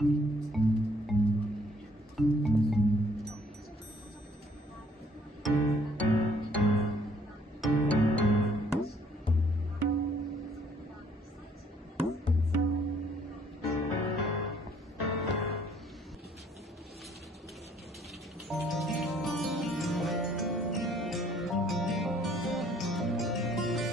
嗯